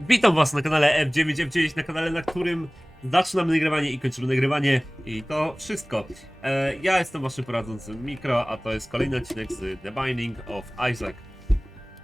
Witam was na kanale F9F9, na kanale, na którym zaczynamy nagrywanie i kończymy nagrywanie i to wszystko. E, ja jestem waszym prowadzącym Mikro, a to jest kolejny odcinek z The Binding of Isaac.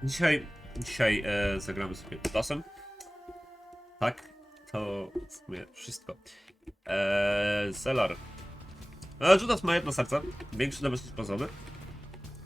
Dzisiaj, dzisiaj e, zagramy sobie Judasem. Tak, to w sumie wszystko. E, Zelar. E, Judas ma jedno serce, większy niż bazowy.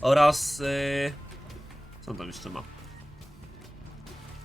Oraz... E, co on tam jeszcze ma?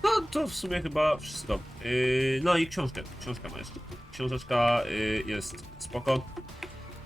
No to w sumie chyba wszystko. Yy, no i książkę. Książka ma jeszcze. Książeczka yy, jest spoko.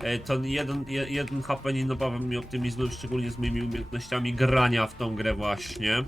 Yy, ten jeden, je, jeden HP nie nabawa mi optymizmem, szczególnie z moimi umiejętnościami grania w tą grę właśnie.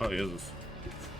O Jezus.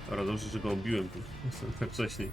Dobra, dobrze, że go obiłem wcześniej.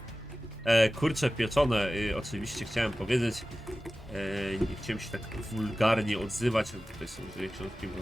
E, kurcze pieczone, y, oczywiście chciałem powiedzieć. Nie chciałem się tak wulgarnie odzywać, ale tutaj są dwie książki, bo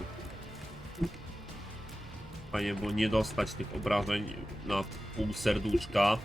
fajnie było nie dostać tych obrażeń na pół serduszka.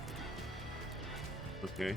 Okej.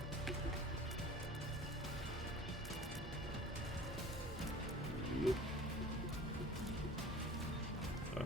Tak.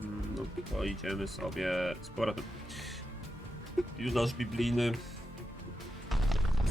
Mm, No to idziemy sobie z powrotem. Judasz biblijny.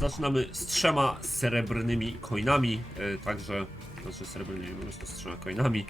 Zaczynamy z trzema srebrnymi coinami, e, także, znaczy srebrnymi, po prostu z trzema coinami.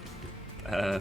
E,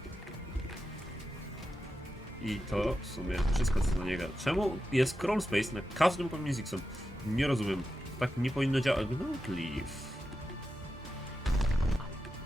I to w sumie wszystko co do niego. Czemu jest crawl space na każdym poziomie Zixem? Nie rozumiem. Tak nie powinno działać. Gnut Leaf.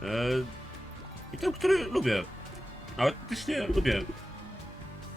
E, I ten, który lubię. Ale też nie lubię.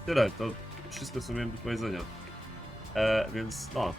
Tyle, to wszystko co miałem do powiedzenia. E, więc no.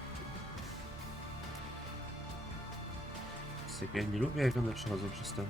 Ja nie lubię jak one przechodzą przez to.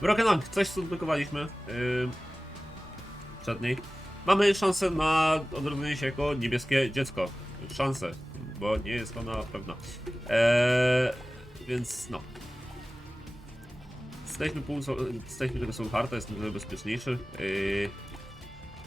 Broken Lung, coś co odblokowaliśmy. Yy, przedniej. Mamy szansę na odrodzenie się jako niebieskie dziecko. Szansę, bo nie jest ona pewna. Eee, więc no. Jesteśmy pół, jesteśmy tego Soul Hearta, jest trochę bezpieczniejszy. Yy,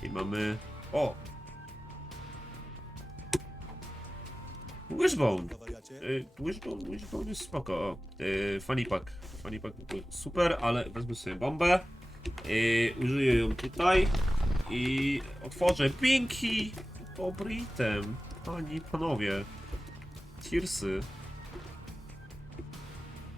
I mamy... O! Wishbone! Yy, Wishbone, Wishbone jest spoko. O, Yy, funny Pack. Funny Pack super, ale wezmę sobie bombę. Yy, użyję ją tutaj. I otworzę Pinky! Pobritem. Pani, panowie. Tearsy.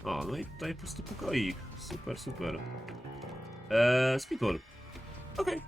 O, no i tutaj prostu pokoik. Super, super. Eee, speedball. Okej,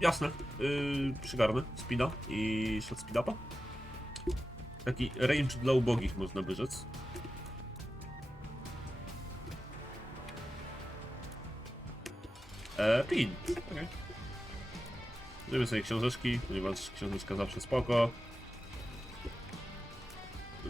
jasne. Yy, przygarnę speeda i shot speed upa. Taki range dla ubogich można by rzec. Eee, pin. Okej. Weźmiemy sobie książeczki, ponieważ książeczka zawsze spoko.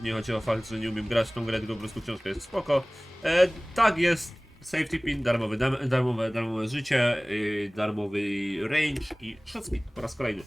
Nie chodzi o fakt, że nie umiem grać w tą grę, tylko po prostu książka jest spoko. E, tak jest. Safety pin, darmowy, darmowe, darmowe życie, yy, darmowy range i shot speed po raz kolejny.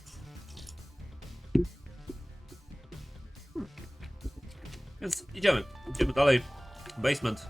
Więc idziemy, idziemy dalej. Basement.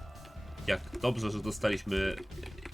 Jak dobrze, że dostaliśmy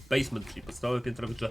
basement, czyli podstawowe piętro wyczucia.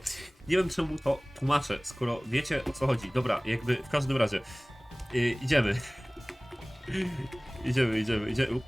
Nie wiem czemu to tłumaczę, skoro wiecie o co chodzi. Dobra, jakby w każdym razie. Yy, idziemy. idziemy, idziemy, idziemy.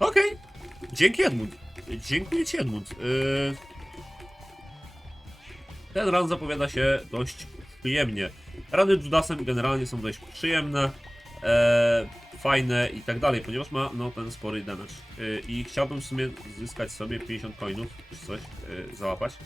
Okej. Dzięki Edmund. Dziękuję Ci Edmund. Yy... Ten run zapowiada się dość przyjemnie. Rany Judasem generalnie są dość przyjemne, e, fajne i tak dalej, ponieważ ma no, ten spory damage. Yy, I chciałbym w sumie zyskać sobie 50 coinów, czy coś, yy, załapać,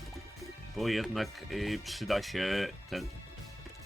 bo jednak yy, przyda się ten,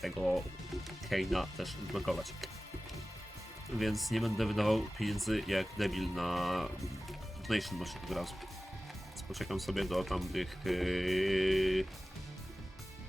tego Keina też blokować. Więc nie będę wydawał pieniędzy jak debil na donation może tego razu. Więc poczekam sobie do tamtych yy,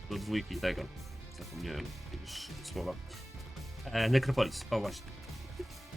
do dwójki tego. Zapomniałem już słowa. E, Necropolis, o właśnie.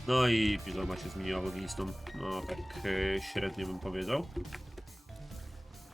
No i pizorma się zmieniła w ognistą. No tak yy, średnio bym powiedział.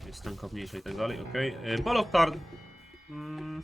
Jest tankowniejsza i tak dalej, okej. Okay. Pollock Card. Mm,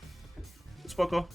spoko.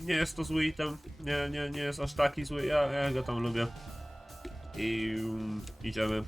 Nie jest to zły item. Nie, nie, nie jest aż taki zły. Ja, ja go tam lubię. I um, idziemy.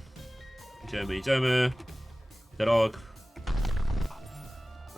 Idziemy, idziemy. The Rock.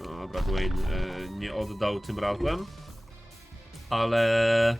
Dobra, Dwayne e, nie oddał tym razem. Ale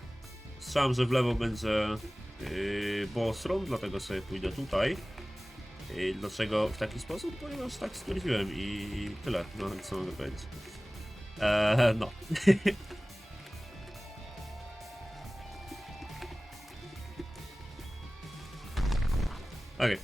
Słyszałem, że w lewo będzie yy, boss dlatego sobie pójdę tutaj. Yy, dlaczego w taki sposób? Ponieważ tak stwierdziłem i tyle, no co mogę powiedzieć. Eee, no. Okej.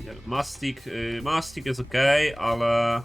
Okay. Mastik, yy, Mastik jest ok, ale...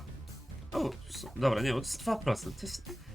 O, dobra, nie, to jest 2%, to jest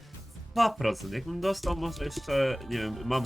2%. Jakbym dostał może jeszcze, nie wiem, mam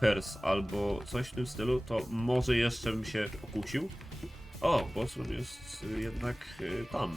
pers albo coś w tym stylu, to może jeszcze bym się pokusił. O, bossroom jest y, jednak y, tam.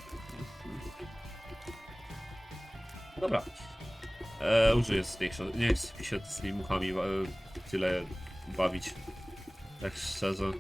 Dobra. E, użyję tych, nie chcę się z tymi muchami e, tyle bawić. Tak szczerze.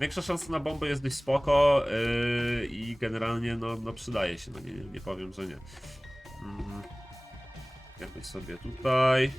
Większa szansa na bombę jest dość spoko yy, i generalnie no, no przydaje się, no nie, nie powiem, że nie. Mm. Jakby sobie tutaj.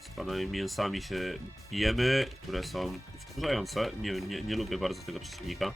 Z panami mięsami się bijemy, które są wkurzające. Nie, nie, nie lubię bardzo tego przeciwnika.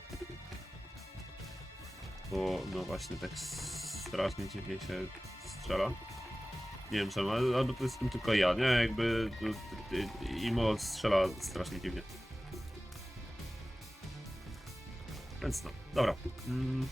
Bo no właśnie tak strasznie dziwnie się strzela. Nie wiem czemu, albo to jestem tylko ja, nie? Jakby Imo strzela strasznie dziwnie. Więc no, dobra. Mm.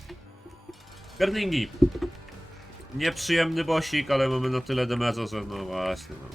Nieprzyjemny bosik, ale mamy na tyle damage'a, że no właśnie, no.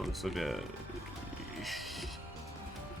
Mamy sobie...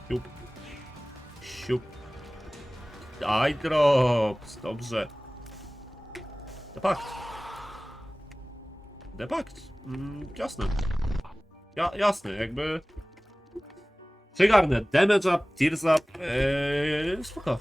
Siup. Siup. Daj drops, dobrze. Depakt. Depakt. Mm, jasne. Ja, jasne, jakby... Przygarnę. Damage up, tears up. Eee, spoko.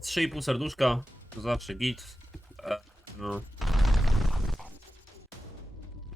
3,5 serduszka. To zawsze git. No.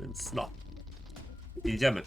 Więc no. Idziemy.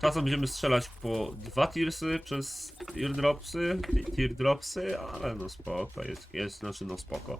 Czasem będziemy strzelać po dwa tearsy przez teardropsy, teardropsy, ale no spoko, jest, jest, znaczy no spoko.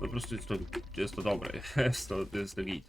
Po prostu jest to, jest to dobre, jest to, jest to git.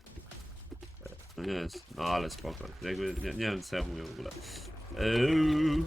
To nie jest, no ale spoko, jakby nie, nie wiem co ja mówię w ogóle. Eee...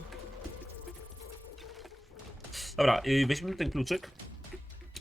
Dobra, i weźmiemy ten kluczyk.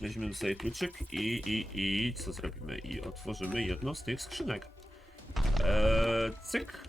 Weźmiemy sobie kluczyk i, i, i co zrobimy? I otworzymy jedną z tych skrzynek. Eee, cyk.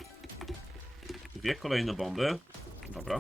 Dwie kolejne bomby. Dobra.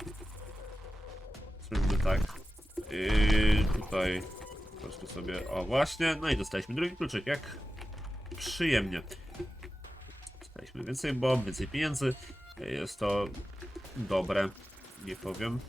Zrobimy tak. Yy, tutaj po prostu sobie. O, właśnie. No i dostaliśmy drugi kluczyk. Jak przyjemnie. Dostaliśmy więcej bomb, więcej pieniędzy. Jest to dobre. Nie powiem,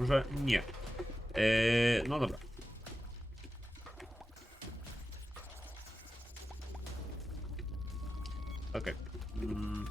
że nie. Yy, no dobra. Okej. Mm,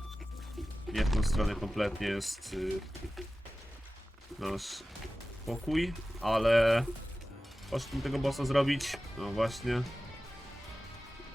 nie w tą stronę kompletnie jest y, nasz pokój, ale poszedłem tego bossa zrobić. No właśnie.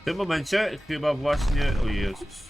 W tym momencie chyba właśnie. O Jezus.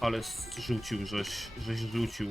Ale rzucił, żeś, żeś rzucił.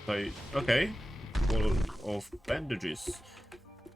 Tutaj. Okej. Wall of bandages.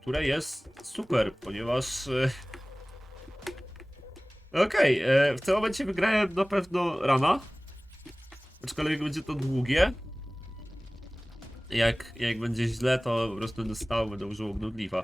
Które jest super, ponieważ. e, Okej, e, w tym momencie wygrałem na pewno rana. Aczkolwiek będzie to długie. Jak, jak będzie źle, to po prostu będę stał, będę używał gnodliwa.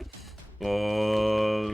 Bo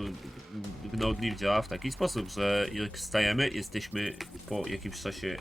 gnodliw działa w taki sposób, że jak stajemy, jesteśmy po jakimś czasie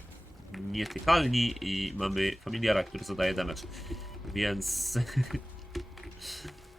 nietykalni i mamy familiara, który zadaje damage. Więc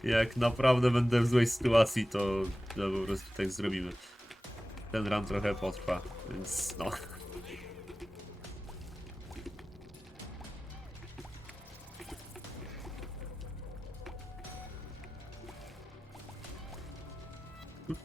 jak naprawdę będę w złej sytuacji, to, to po prostu tak zrobimy. Ten run trochę potrwa, więc no.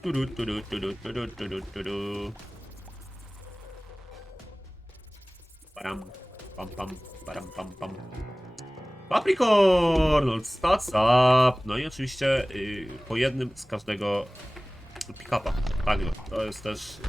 Turu, turu, turu, turu, turu, turu. Param, pam, pam, param, pam, pam. Papricorn! Old Stats up! No i oczywiście y, po jednym z każdego pick-upa. Tak, no, to jest też y,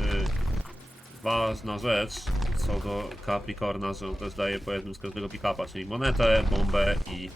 ważna rzecz co do Capricorna, że on też daje po jednym z każdego pick-upa, czyli monetę, bombę i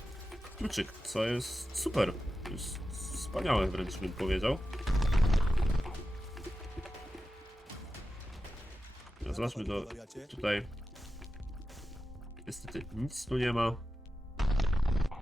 kluczyk, co jest super. Jest wspaniałe wręcz bym powiedział. Zobaczmy go tutaj. Niestety nic tu nie ma.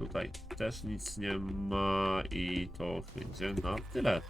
Tutaj też nic nie ma i to będzie na tyle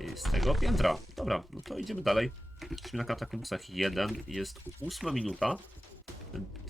y, z tego piętra. Dobra, no to idziemy dalej. Jesteśmy na katakumbsach 1, jest ósma minuta.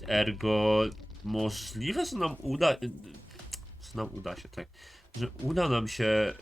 Ergo możliwe, że nam uda... y, Że nam uda się, tak. Że uda nam się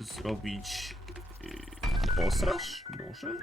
zrobić yy, posraż? Może?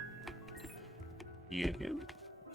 Nie wiem.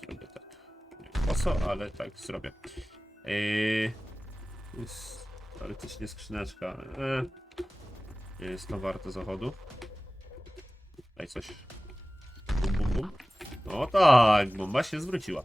Zrobię tak. Nie po co, ale tak zrobię. Yy, jest teoretycznie skrzyneczka. E, nie jest to warte zachodu. Daj coś. Bum, bum, bum. No tak, bomba się zwróciła.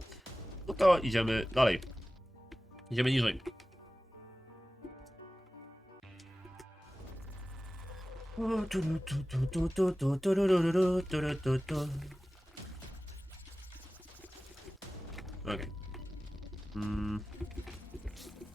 No to idziemy dalej. Idziemy niżej. Okej. Mm.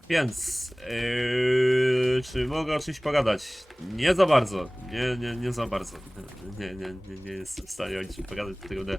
Więc, yy, czy mogę o czymś pogadać? Nie za bardzo. Nie, nie, nie za bardzo. Nie, nie, nie, nie jestem w stanie o niczym pogadać, dlatego będę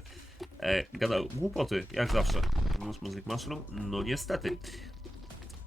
e, gadał głupoty, jak zawsze. Masz Music Mushroom? No niestety.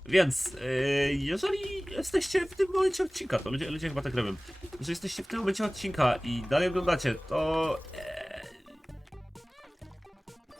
Więc, yy, jeżeli jesteście w tym momencie odcinka, to ludzie, ludzie chyba tak robią. Jeżeli jesteście w tym momencie odcinka i dalej oglądacie, to e,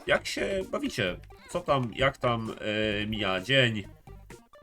jak się bawicie? Co tam, jak tam e, mija dzień?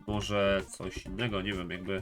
Może coś innego, nie wiem, jakby e,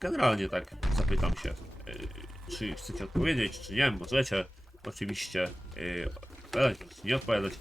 generalnie tak zapytam się, e, czy chcecie odpowiedzieć, czy nie, możecie oczywiście e, odpowiadać, czy nie odpowiadać.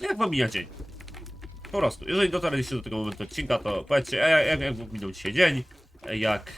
Jak wam mija dzień? Po prostu, jeżeli dotarliście do tego momentu odcinka, to powiedzcie, e, jak, jak minął dzisiaj dzień, jak,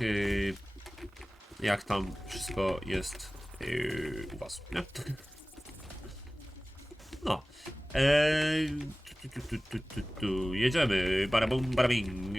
jak tam wszystko jest u was, nie? No. Eee, tu, tu, tu, tu, tu, tu. Jedziemy. Barabum, barabing.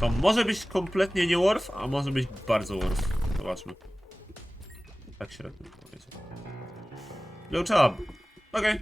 To może być kompletnie nie Worf, a może być bardzo Worf. Zobaczmy. Tak średnio powiedział. Little Chub. Okej.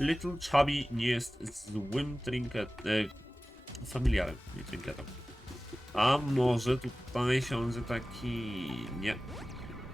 Little Chubby nie jest złym trinket... E, familiarem, nie trinketem. A może tutaj siądzie taki... Nie.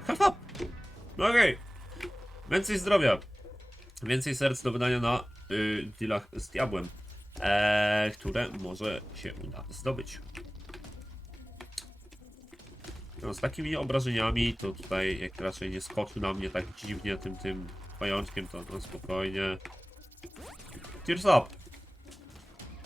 Half up! No Okej. Więcej zdrowia. Więcej serc do wydania na y, dealach z diabłem. E, które może się uda zdobyć. No, z takimi obrażeniami to tutaj jak raczej nie skoczył na mnie tak dziwnie tym tym pajączkiem, to no, spokojnie. Tears up!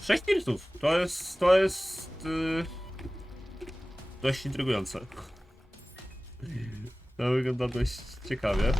6 tearsów! To jest, to jest... y, dość intrygujące. To wygląda dość ciekawie.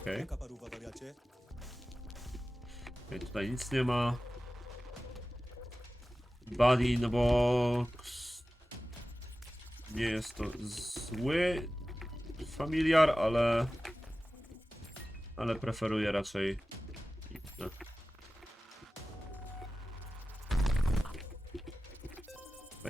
Okej, Jaka paruwa wariacie? okay, tutaj nic nie ma. Buddy, no bo... Nie jest to zły familiar, ale... Ale preferuję raczej... inne.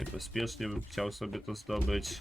Tutaj bezpiecznie bym chciał sobie to zdobyć.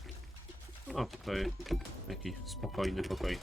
No tutaj taki spokojny pokoj.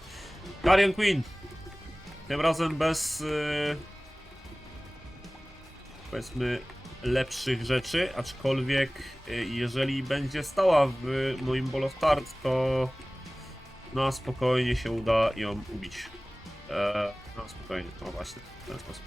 Guardian Queen! Tym razem bez yy, powiedzmy lepszych rzeczy, aczkolwiek yy, jeżeli będzie stała w moim Ball of Tart, to na spokojnie się uda ją ubić. Eee, na spokojnie, no właśnie, w ten sposób.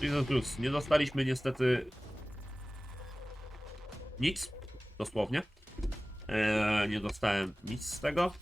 Jesus Plus, nie dostaliśmy niestety nic, dosłownie. Eee, nie dostałem nic z tego.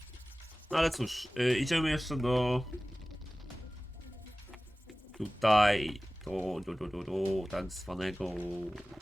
No ale cóż, y, idziemy jeszcze do tutaj do, do, do, do, do tak zwanego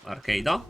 arcade'a.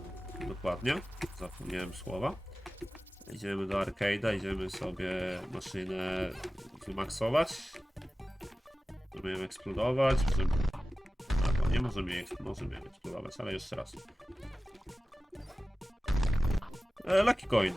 Dokładnie, zapomniałem słowa. Idziemy do arcade'a, idziemy sobie maszynę wymaksować. Możemy ją eksplodować. Możemy... A, nie możemy jej, możemy ją eksplodować, ale jeszcze raz. E, Lucky Coin.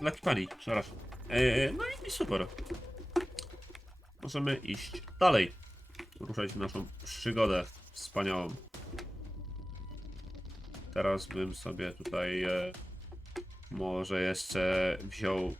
Lucky Penny, przepraszam. E, no i, i super. Możemy iść dalej. Ruszać w naszą przygodę wspaniałą. Teraz bym sobie tutaj e, może jeszcze wziął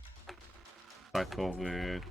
takowy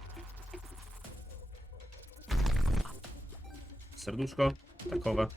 serduszko, takowe.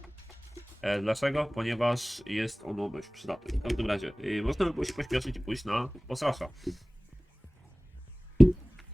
E, dlaczego? Ponieważ jest ono dość przydatne. W każdym razie, y, można by było się pośpieszyć i pójść na posrasza.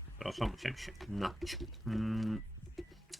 Przepraszam, musiałem się napić. Mm.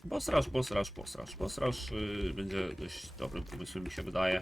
Posraż, posraż, posraż, posraż yy, będzie dość dobrym pomysłem, mi się wydaje.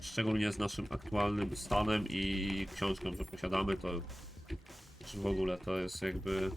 Szczególnie z naszym aktualnym stanem i książką, że posiadamy, to czy w ogóle to jest jakby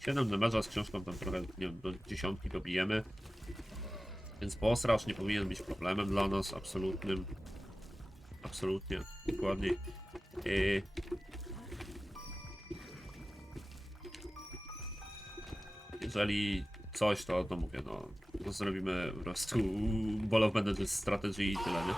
7 damage'a z książką tam trochę, nie wiem, do dziesiątki dobijemy. Więc posraż nie powinien być problemem dla nas, absolutnym. Absolutnie, dokładnie. Yy, jeżeli coś, to, to mówię, no, to zrobimy po prostu Ball of Bandage strategy i tyle, nie?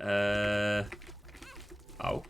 Eee... Au.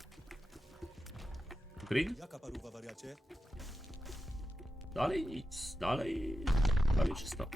Green? Jaka paruwa wariacie? Dalej nic, dalej, dalej czysto.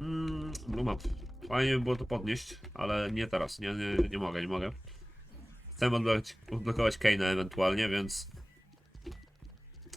Mm, Blue map. Fajnie by było to podnieść, ale nie teraz, nie, nie, nie mogę, nie mogę. Chcę odblokować, odblokować Kane'a ewentualnie, więc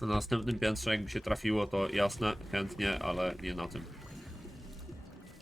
na następnym piętrze jakby się trafiło, to jasne, chętnie, ale nie na tym.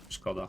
Szkoda.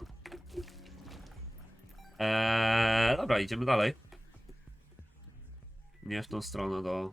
Eee, dobra, idziemy dalej. Nie w tą stronę do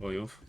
bojów.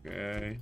Okej.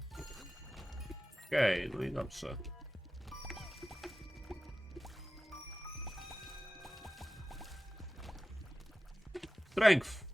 Okej, no i dobrze. Strength.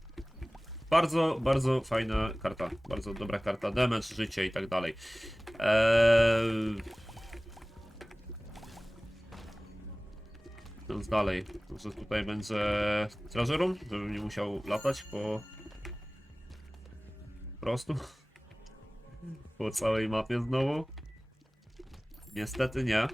Bardzo, bardzo fajna karta. Bardzo dobra karta. Damage, życie i tak dalej. Eee... Idąc dalej. Może tutaj będzie treasure room, żebym nie musiał latać po... Po prostu. Po całej mapie znowu. Niestety nie.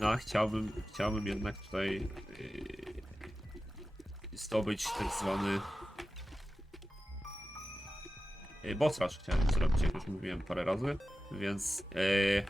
No, chciałbym, chciałbym jednak tutaj yy, zdobyć tak zwany yy, boss rush chciałem zrobić, jak już mówiłem parę razy, więc yy,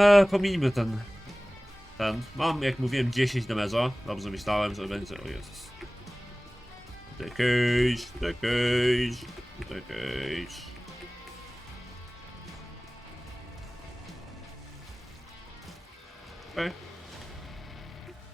e, ten ten. Mam, jak mówiłem, 10 damage'a. Dobrze myślałem, że będzie. O Jezus. The cage, the cage, the cage. Okej.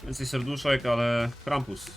Więcej serduszek, ale Krampus.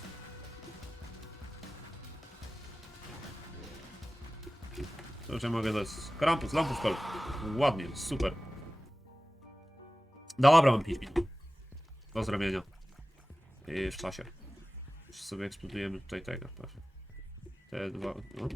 Co ja mogę dać? Krampus, Lampus Kol. Ładnie, super. Dobra, mam 5 minut. Do zrobienia. I w czasie. Już sobie eksplodujemy tutaj tego. Te dwa. No.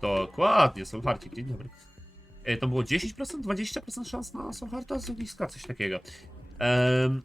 Dokładnie, są harci. Dzień dobry. E, to było 10%, 20% szans na Soharta z ogniska, coś takiego. Em,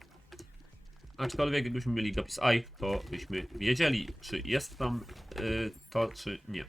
aczkolwiek jakbyśmy mieli Gapis Eye, to byśmy wiedzieli, czy jest tam y, to, czy nie.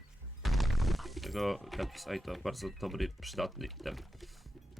Tego Gapis Eye to bardzo dobry, przydatny item.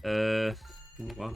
E. No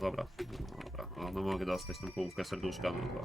dobra, no dobra, no, mogę dostać tą połówkę serduszka, no.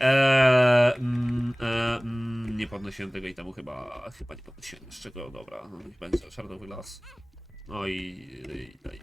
Eee, mm, e, mm, nie podnosiłem tego itemu chyba, chyba nie podnosiłem, z czego, dobra, no niech będzie szardowy las. No i, no i...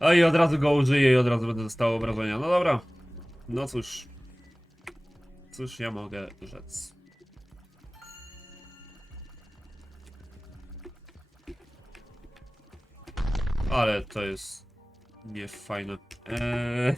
No i od razu go użyję i od razu będę dostało obrażenia, no dobra. No cóż. Cóż ja mogę rzec. Ale to jest niefajne. Eee,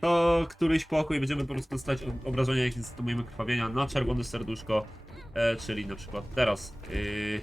to któryś pokój będziemy po prostu dostać obrażenia, jakie zdobujemy krwawienia na czerwone serduszko, e, czyli na przykład teraz. Yy,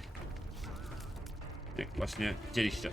jak właśnie widzieliście.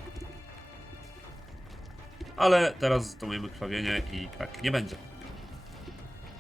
Ale teraz zdobujemy krwawienie i tak nie będzie.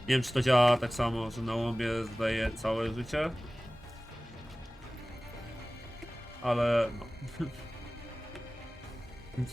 Nie wiem, czy to działa tak samo, że na łąbie zdaje całe życie. Ale no.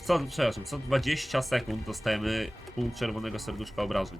Co, przepraszam, co 20 sekund dostajemy pół czerwonego serduszka obrażeń.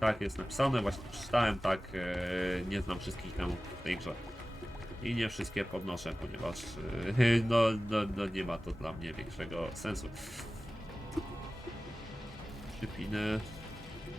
Tak jest napisane, właśnie przeczytałem, tak, e, nie znam wszystkich tam w tej grze. I nie wszystkie podnoszę, ponieważ e, no, no, no nie ma to dla mnie większego sensu. Przypiny.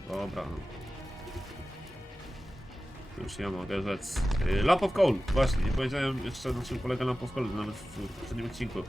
Dobra. Już ja mogę rzec. E, Lamp of Coal, właśnie, nie powiedziałem jeszcze na czym polega Lamp of Coal, nawet w poprzednim odcinku.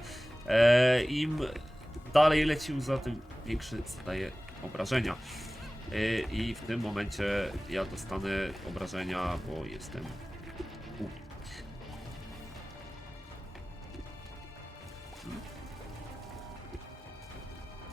E, Im dalej lecił za tym większy zadaje obrażenia. E, I w tym momencie ja dostanę obrażenia, bo jestem.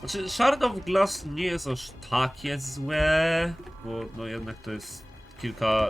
Znaczy, Shard of Glass nie jest aż takie złe, bo no jednak to jest kilka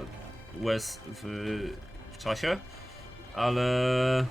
łez w, w czasie, ale...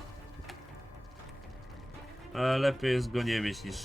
lepiej jest go nie mieć niż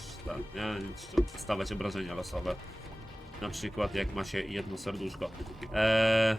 nie? Niż stawiać obrażenia losowe. Na przykład jak ma się jedno serduszko. Eee...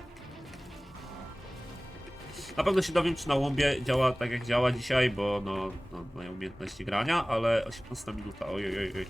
Na pewno się dowiem, czy na łąbie działa tak jak działa dzisiaj, bo no, no mają umiejętności grania, ale 18 minuta, oj, oj, oj.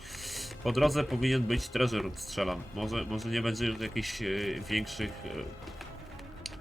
Po drodze powinien być treasure, strzelam. Może, może nie będzie już jakichś e, większych e,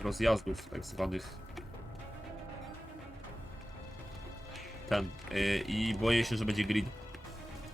rozjazdów, tak zwanych. Ten. E, I boję się, że będzie grid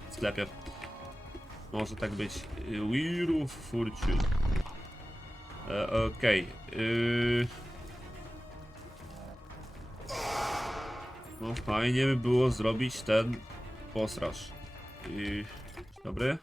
w sklepie. Może tak być. Wheel of Fortune. E, Okej. y, No fajnie by było zrobić ten posraż. I... Dobry.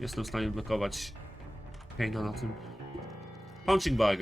Jestem w stanie blokować Kane'a na tym. Punching bag.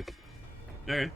Okej.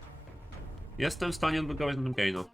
Jestem w stanie odblokować na tym Kane'a.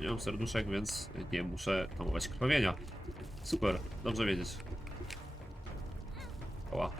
Nie mam serduszek, więc nie muszę tamować krwawienia. Super, dobrze wiedzieć. Oła.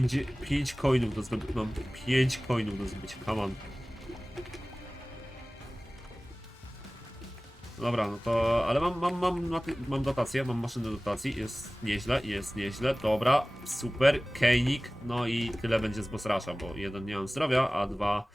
5, 5 coinów do zdobycia. Mam 5 coinów do zdobycia. Come on. Dobra, no to. Ale mam, mam, mam, mam dotację, mam maszynę dotacji. Jest nieźle, jest nieźle. Dobra, super. Kejnik. No i tyle będzie z bossrasza, bo jeden nie mam zdrowia, a dwa.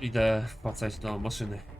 Idę wpłacać do maszyny.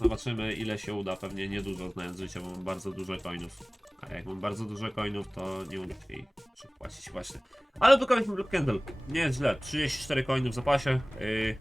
Zobaczymy ile się uda. Pewnie niedużo znając życie, bo mam bardzo dużo coinów. A jak mam bardzo dużo coinów, to nie jej przypłacić właśnie. Ale blokowaliśmy Blood Candle. Nie źle. 34 coinów w zapasie. Yy...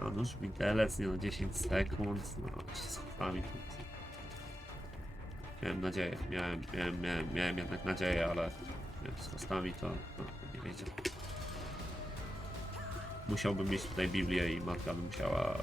A nóż widelec, nie no 10 sekund. No, z chłopami. Miałem nadzieję, miałem, miałem, miałem, miałem jednak nadzieję, ale z kostami to no, nie wiedział. Musiałbym mieć tutaj Biblię i matka by musiała...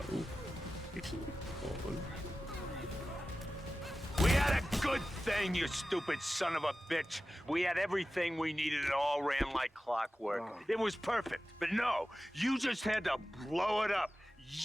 We had a good thing, you stupid son of a bitch. We had everything we needed. It all ran like clockwork. It was perfect. But no, you just had to blow it up.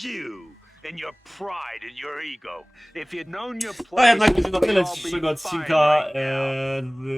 You and your pride and your ego. If you'd known your To place, jednak będzie na tyle we'd all be dzisiejszego fine odcinka right now.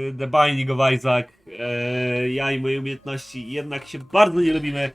e, The Binding of Isaac. E, ja i moje umiejętności jednak się bardzo nie lubimy,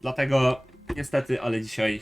dlatego niestety, ale dzisiaj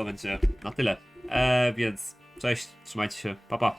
to będzie na tyle. E, więc cześć, trzymajcie się, pa pa.